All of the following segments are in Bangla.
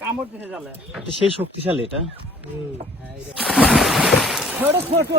কামড় দিতে তো সেই শক্তিশালী এটা। ছোট ছোট।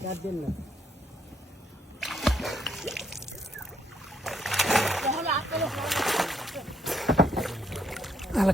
চার দিন না।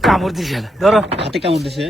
কামড় দিছে ধরো। হাতে কামড় দিছে?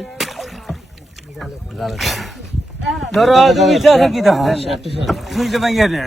ধরো তুমি চাষে কি দাও। তুই তো ভাঙিয়ে দে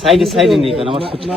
সাইডে সাইডে নেই কেন আমার ফুট-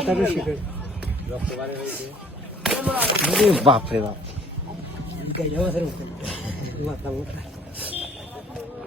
আরে বাপ রে বাপ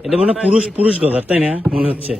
এটা মনে পুরুষ পুরুষ গজার তাই না? মনে হচ্ছে।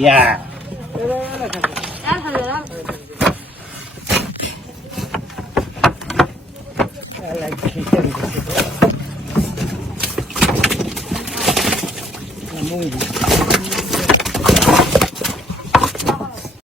ইয়া।